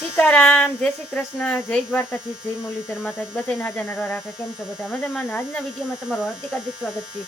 સીતારામ, જય શ્રી કૃષ્ણ, જય દ્વારકાથી જય મુરલીધર માતા બધાને હાજર નરવા રાખે. કેમ છો બધા? મજામાં? આજના વિડીયોમાં તમારું હાર્દિક હાર્દિક સ્વાગત છે.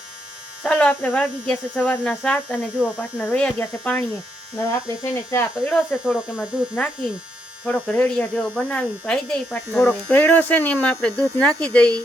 ચાલો આપણે વાગી ગયા છે સવારના સાત અને જુઓ પાર્ટનર રોયા ગયા છે પાણીએ. આપણે છે ને ચા પડ્યો છે, થોડોક એમાં દૂધ નાખીને થોડોક રેડિયા જેવો બનાવીને પાઈ દઈ પાર્ટનર થોડોક પડ્યો છે ને એમાં આપણે દૂધ નાખી દઈ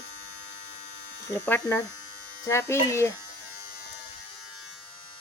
એટલે પાર્ટનર ચા પી લઈએ.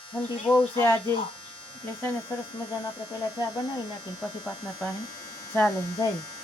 ઠંડી બહુ છે આજે. એટલે છે ને સરસ મજાના આપણે પહેલાં ચા બનાવી નાખીને પછી પાર્ટનર પાસે ચા લઈને જઈએ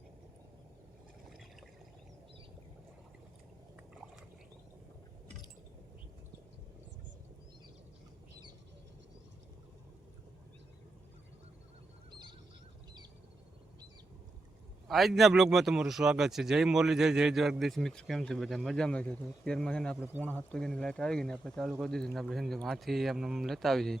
આજના બ્લોગમાં તમારું સ્વાગત છે. જય મોરલી, જય જય દ્વારકદેશ મિત્ર, કેમ છે? બધા મજામાં છે? તો અત્યારમાં છે ને આપણે પૂર્ણ સાત વાગ્યાની લાઇટ આવી ગઈને આપણે ચાલુ કરી દીધી આપણે છે ને વાંથી આમ લેતા આવી જઈએ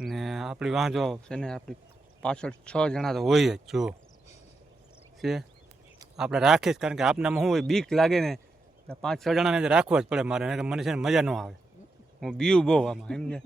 ને આપણી વાં જો છે ને આપણી પાછળ છ જણા તો હોય જ જો છે? આપણે રાખીશ જ કારણ કે આપનામાં શું હોય, બીક લાગે ને પાંચ છ જણાને તો રાખવા જ પડે મારે મને છે ને મજા ન આવે. હું બીવું બહુ આમાં, એમ ને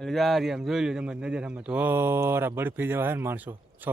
એટલે જારી આમ જોઈ લો તમારી નજર આમાં ધોરા બરફી જેવા છે ને માણસો, છ.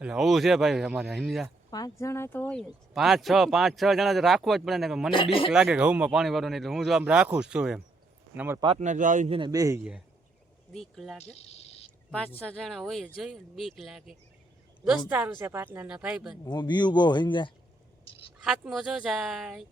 એટલે આવું છે ભાઈ અમારે સમજ્યા પાંચ જણા તો હોય જ. પાંચ છ પાંચ છ જણા તો રાખવા જ પડે ને મને બીક લાગે ઘઉંમાં પાણી વાળું નહીં એટલે હું જો આમ રાખું જ છું એમ. અને અમારા પાર્ટનર જો આવીને છે ને બેસી ગયા. બીક લાગે. પાંચ છ જણા હોય જોઈએ જોયું ને બીક લાગે. દોસ્તારું છે પાર્ટનરના ભાઈબંધ. હું બીયું બહુ સમજ્યા હાથમાં જો જાય.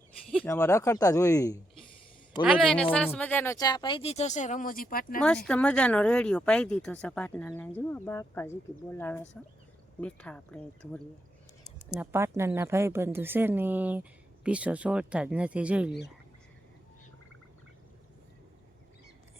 અમારે રખડતા જ હોય. બોલો હાલો એને સરસ મજાનો ચા પાઈ દીધો છે રમોજી પાર્ટનર મસ્ત મજાનો રેડિયો પાઈ દીધો છે પાર્ટનર ને. જો બાકા જીકી બોલાવે છે. બેઠા આપણે ધોરીએ. ના પાર્ટનરના ભાઈબંધુ છે ને પીસો સોળતા જ નથી જોઈ લ્યો.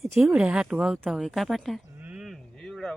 જીવડે હાટું આવતા હોય કા પાટા? હમ, જીવડા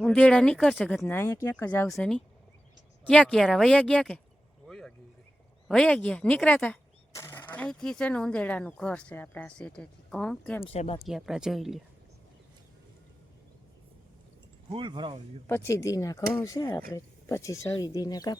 ઉંદેડા નીકળશે ઘરના અહીંયા ક્યાંક જ આવશે નહીં. ક્યાં ક્યારે વયા ગયા કે? વયા ગયા નીકળ્યા અહીંથી છે ને ઉંદેડાનું ઘર છે આપણા સેટેથી. કોણ કેમ છે બાકી આપણે જોઈ લ્યો. ફૂલ ભરાવા ગયો. દીના ઘઉં છે આપણે પછી સવી દીને કા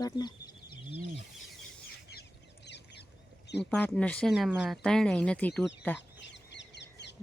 પાર્ટનર છે ને આમાં ત્રણેય નથી તૂટતા.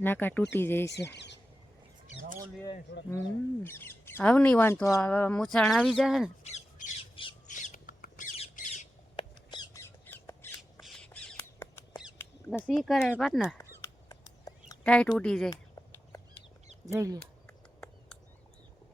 નાકા તૂટી જાય છે. આવ નહીં વાંધો મૂછાણ આવી જાય ને. બસ એ કરે પાર્ટનર. ટાઈટ ઉડી જાય. જોઈ લે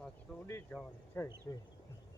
આ તો ઉડી જ જવાનું છે, છે.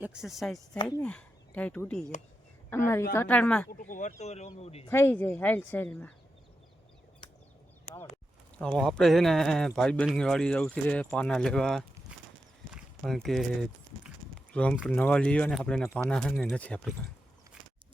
એક્સરસાઇઝ થાય ને ટાઈટ ઉડી જાય. અમારી જાય. થઈ જાય હાઇલ સાઈડમાં હવે આપણે છે ને ભાઈબંધની વાડી જવું છે પાના લેવા. કારણ કે રમ્પ નવા લીયો ને આપણે પાના છે ને નથી આપણી પાસે.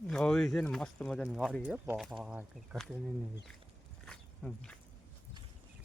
નવી છે ને મસ્ત મજાની વાડી છે. બાય કંઈ ઘટે નહીં.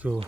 જો.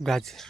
ગાજર.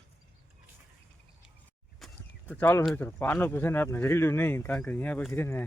તો ચાલો મિત્રો પાનો તો છે ને આપણે રેડ્યું નહીં કારણ કે અહીંયા પછી છે ને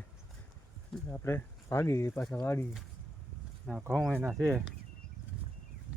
આપણે ભાગીએ પાછા વાળીએ. ના ઘઉં એના છે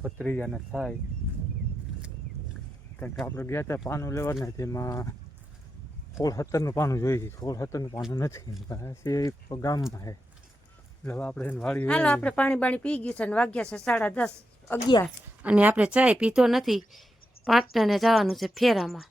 પતરીયાના થાય. કારણ કે આપણે ગયા હતા પાનું લેવા ને તેમાં સોળ સત્તરનું પાનું જોઈએ સોળ સત્તરનું પાનું નથી એ ગામમાં છે. એટલે આપણે ને હાલો આપણે પાણી બાણી પી ગયું છે અને વાગ્યા છે સાડા દસ અગિયાર અને આપણે ચાય પીતો નથી. પાર્ટનરને જવાનું છે ફેરામાં.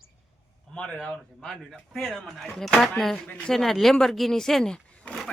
જવાનું છે ફેરામાં ને એટલે પાર્ટનર છે ને લેમ્બરગીની છે ને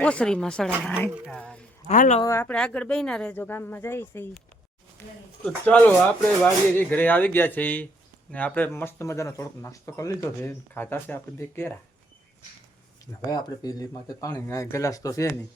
ઓસરીમાં સડાવવાનું હાલો આપણે આગળ બેના રહેજો ગામમાં જઈ છે તો ચાલો આપણે વાડીએ ઘરે આવી ગયા છે ને આપણે મસ્ત મજાનો થોડોક નાસ્તો કરી લીધો છે. ખાતા છે આપણે બે કેરા ને હવે આપણે પેલી માટે પાણી ગ્લાસ તો છે નહીં.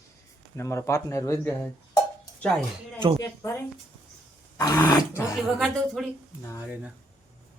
ને મારો પાર્ટનર વહી ગયા છે. ચાય. જો ના રે ના.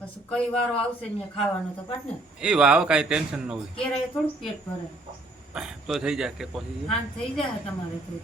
પછી કઈ વારો આવશે ને ખાવાનો તો પાર્ટનર એ વાવ કાંઈ ટેન્શન ન હોય. કેરાય થોડું પેટ ભરે. તો થઈ જાય કે પછી હા થઈ જાય તમારે તો.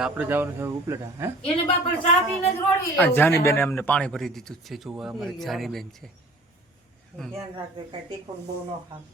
આપણે જવાનું છે ઉપલેટા હે? એને બાપડ ચા પીને જ રોડવી આ જાની બેન અમને પાણી ભરી દીધું છે જો અમારી જાની બેન છે.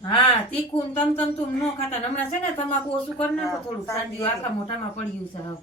હા તીખું ને તમ તમ તું ન ખાતા. હમણાં છે ને તમાકુ ઓછું કરી નાખો થોડું સાંજે. આખા મોઢામાં પડ્યું છે હાવ.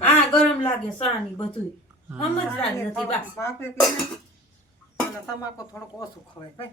હા ગરમ લાગે સાની બધું સમજદાર નથી બા તમાકુ થોડુંક ઓછું ખવાય ભાઈ.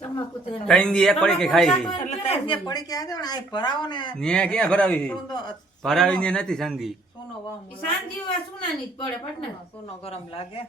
તમાકુ તો ત્રણ દી એક પડી કે ખાઈ એટલે ક્યારે ત્યાં પડી ગયા છે આ ભરાવો ને. ન્યા ક્યાં ભરાવી છે? સૂનો ભરાવી ને નથી સંધી સૂનો વામ ઈ સાંજે આ જ પડે પાટને. સૂનો ગરમ લાગે.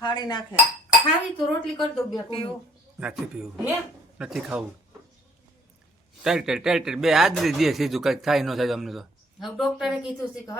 ફાડી નાખે. ખાવી તો રોટલી કરી દો બે પીવું. નથી પીવું. હે? નથી ખાવું. ટેર ટેર ટેર ટેર બે આદરી દે સીધું કઈ થાય ન થાય અમને તો. હવે ડોક્ટરે કીધું છે કે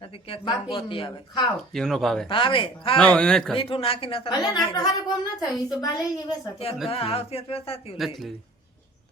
નથી કે ગોતી આવે. ખાવ એવું ભાવે. ભાવે ના, એને જ મીઠું નાખીને અસર ભલે ને બનાવી આટલો ન થાય તો બા લઈ લેવે છે આવતી તો વેચાતી નથી લેવી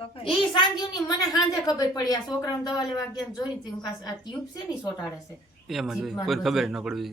તો કઈ ઈ સાંજની મને સાંજે ખબર પડી આ છોકરાને દવા લેવા ગયા જોઈ હતી હું કાંઈ આ ટ્યુબ છે ને સોટાડે છે. એમ જ હોય જીભમાં કોઈ ખબર ન પડવી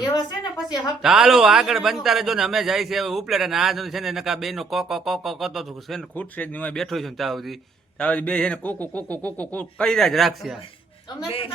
એવા છે ને પછી હક ચાલો આગળ બનતા રહેજો ને. અમે જાય છે ઉપલેટ અને આ છે ને નકા બેનો કોકો કોકો કરતો કો છે ને ખૂટશે જ નહીં. બેઠો છું ને ત્યાં સુધી. ત્યાં સુધી બે છે ને કુકુ કુકુ કુકુ કઈ જ રાખશે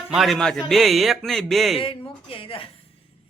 મારી માં છે બે એક નહીં બે. બેન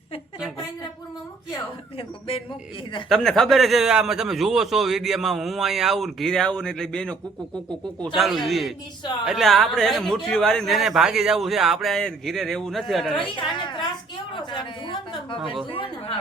તમને ખબર છે આમાં તમે જુઓ છો વિડીયોમાં હું અહીંયા આવું ને ઘીરે આવું ને એટલે બેનો કુકુ કુકુ કુકુ ચાલુ જોઈએ એટલે આપણે એને મુઠ્ઠી વાળીને એને ભાગી જવું છે. આપણે અહીંયા ઘીરે રહેવું નથી અટાણે.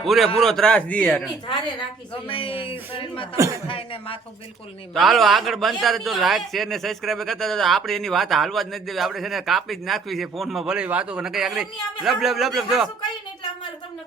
પૂરેપૂરો ત્રાસ દઈએ ચાલો અટાણે ધારે રાખી છે ગમે એને. ઈ શરીરમાં તમને થાય ને માથું બિલકુલ નહીં તો હાલો આગળ બનતા રહેજો લાઈક શેર ને સબસ્ક્રાઈબ કરતા રહેજો આપણે એની વાત હાલવા જ નથી દેવી. આપણે છે ને કાપી જ નાખવી છે ફોનમાં. ભલે વાતો નકર આગળ લબ લબ લબ લબ જો.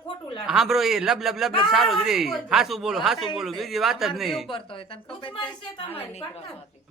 ખોટું લાગે. હા બ્રો એ લબ લબ લબ લબ સારું જ રે હાસું બોલો હાસું બોલો બીજી વાત જ નહીં.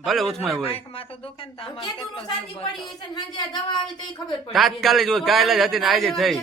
ભલે ઉથમાય હોય. કાંઈક માથું દુખે ને તો આમાં કેદુનું કેટલો સાંજી જીવ પડી હોય છે ને સાંજે આ દવા આવી તો ઈ ખબર પડી તાત્કાલિક હોય, કાલે જ હતી. ને આજે થઈ. જ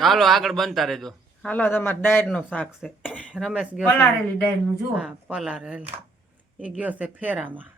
ચાલો આગળ બનતા રહેજો. હાલો તમારે ડાયરનું શાક છે. રમેશ ગયો છે. ડાયરનું જુઓ. હા પલારેલ એ ગયો છે ફેરામાં.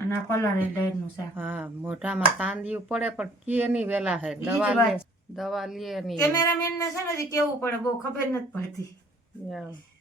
અને આ પલાળેલી ડાળનું શાક. હા મોઢામાં તાંદિયું પડે પણ કે નહીં વેલા હે. દવા લે દવા લે નહીં. કેમેરામેન ને છે ને કેવું પડે બહુ ખબર નથી પડતી.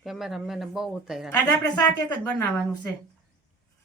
કેમેરા મેને બહુ ઉતાર્યા આજે આપણે શાક એક જ બનાવવાનું છે.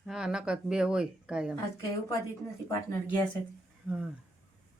હા નકત બે હોય કાયમ. આજ કઈ ઉપાધિ નથી પાર્ટનર ગયા છે. હા.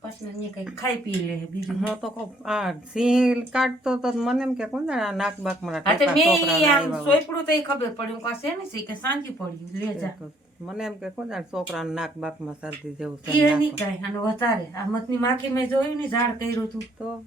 પાર્ટનર ને કઈ ખાઈ પી લે બીજું. હું તો કહું આ સિંહ કાઢતો તો મને એમ કે કોણ આ નાક બાક મારા હા તો મેં આમ સોયપડું તો ખબર પડ્યું કશે પાસે ને કે શાંતિ પડ્યું લે જા. મને એમ કે કોણ જાણે છોકરાને નાક બાકમાં શરદી જેવું છે ઈ નહીં કાંઈ અને વધારે. આ મતની માખી મેં જોયું ને ઝાડ કર્યું હતું તો?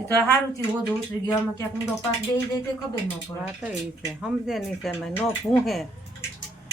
એ તો સારું થયું હોદો ઉતરી ગયો. આમાં ક્યાંક ઊંડો પાક દઈ દે તે ખબર ન પડે. વાત એ છે સમજે નહીં છે મેં નો ભૂહે.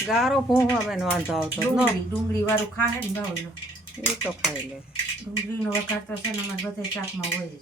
ગારો ભૂહવા મેં વાંધો આવતો ડુંગળી ડુંગળી વાળું ખાહે ને બાવલો એ તો ખાઈ લે. ડુંગળીનો વઘાર તો છે ને અમારે બધા શાકમાં હોય જ.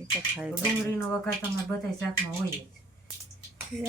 એ તો ખાઈ ડુંગળીનો વઘાર તો અમારે બધા શાકમાં હોય જ.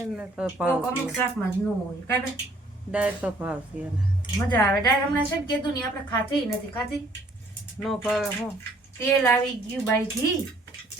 એમને તો અમુક શાકમાં જ ન હોય. કાઢે ડાયર તો ભાવશે એને. મજા આવે. ડાયર હમણાં છે ને કીધું નહીં આપણે ખાતી નથી ખાતી નો ભાવે હું? તેલ આવી ગયું બાઈથી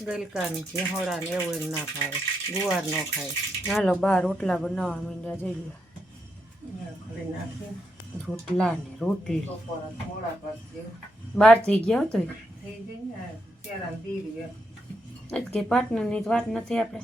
ગલકાની છે હોળા ને એવું એને ના ખાવે ગુવાર નો ખાય. હાલો બાર રોટલા બનાવવા માંડ્યા જઈ રોટલા ને રોટલી. મોડા બાર થઈ ગયા તો કે જ વાત નથી આપણે.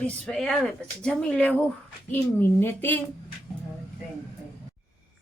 ક્રિસ્પાઈ આવે પછી જમી લેવું ઈન ને તીન.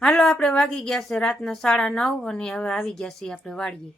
હાલો આપણે વાગી ગયા છે રાતના સાડા નવ અને હવે આવી ગયા છીએ આપણે વાળીએ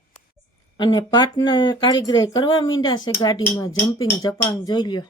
અને પાર્ટનર કારીગરે કરવા માંડ્યા છે ગાડીમાં જમ્પિંગ જપાન જોઈ લ્યો.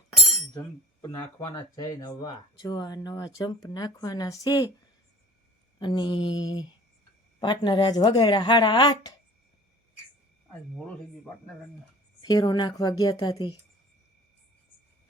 જમ્પ નાખવાના છે નવા. જો આ નવા જમ્પ નાખવાના છે. અને પાર્ટનર આજ વગાડ્યા સાડા આઠ. આજ મોડું થઈ ગયું પાર્ટનર ફેરો નાખવા ગયા હતા તે.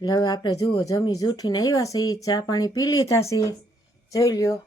એટલે હવે આપણે જુઓ, જમી જૂઠીને આવ્યા છે ચા પાણી પી લીધા છે. જોઈ લ્યો.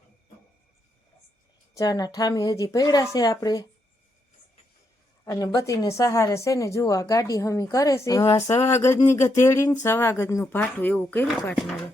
ચાના ઠામી હજી પડ્યા છે આપણે. અને બતીને સહારે છે ને, જુઓ, આ ગાડી હમી કરે છે. આ સવા ગજની ગધેડી ને સવા ગજનું પાઠું એવું કર્યું પાર્ટનરે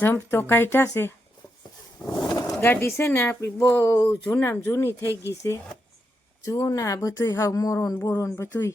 જમ્પ તો કાઢ્યા છે. ગાડી છે ને, આપણી બહુ જૂનામાં જૂની થઈ ગઈ છે. જુઓ ને આ બધુંય હાવ મોરો ને બોરો ને બધુંય.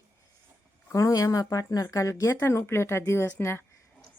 ઘણું એમાં પાર્ટનર કાલે ગયા હતા ને ઉપલેટા દિવસના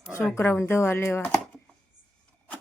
છોકરાઓને દવા લેવા.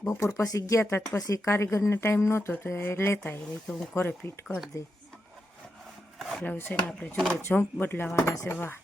બપોર પછી ગયા હતા પછી કારીગરને ટાઈમ નહોતો તો એ લેતા આવી તો હું ઘરે ફિટ કરી દઈ. એટલે છે ને આપણે જુઓ જમ્પ બદલાવાના છે. વાહ.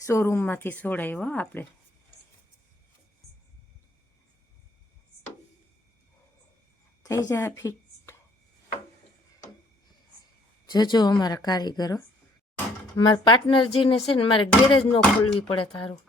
શોરૂમમાંથી સોડાયો હો આપણે. થઈ જાય ફિટ જોજો અમારા કારીગરો. મારા પાર્ટનરજીને છે ને મારે ગેરેજ ન ખોલવી પડે તારું.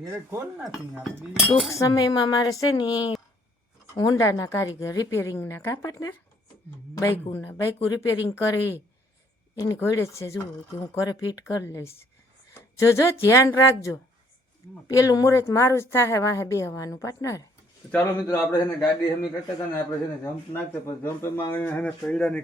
ગેરેજ ખોલ નાખી ટૂંક સમયમાં મારે છે ને હોન્ડાના કારીગર રિપેરિંગના કા પાર્ટનર બાઇકુના બાઇકુ રિપેરિંગ કરે. એની ઘોડે જ છે જુઓ કે હું ઘરે ફિટ કરી લઈશ. જોજો ધ્યાન રાખજો. પેલું મુહૂર્ત મારું જ થાય વાહે બેહવાનું પાર્ટનર તો ચાલો મિત્રો આપણે છે ને ગાડી હમી કરતા હતા ને આપણે છે ને જમ્પ નાખતા પણ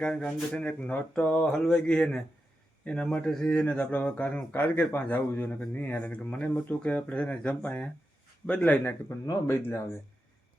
કારણ કે અંદર છે ને એક નટ હલવાઈ ગઈ છે ને એના માટે છે ને આપણે કાર- કારગીર પાસે જવું જોઈએ કે નહીં હાલે. કે મને એમ હતું કે આપણે છે ને જમ્પ અહીંયા બદલાવી નાખીએ પણ ન બદલાવે.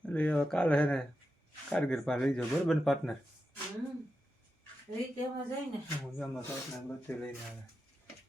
એટલે હવે કાલે છે ને કારગીર પાસે લઈ જાઓ બરાબર પાર્ટનર?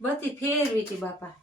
બધી ફેરવી હતી બાપા.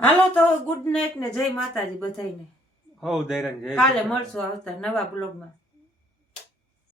હાલો તો ગુડ નાઇટ ને જય માતાજી બધાને હવ દૈરાન જય કાલે મળશું આવતા નવા બ્લોગમાં.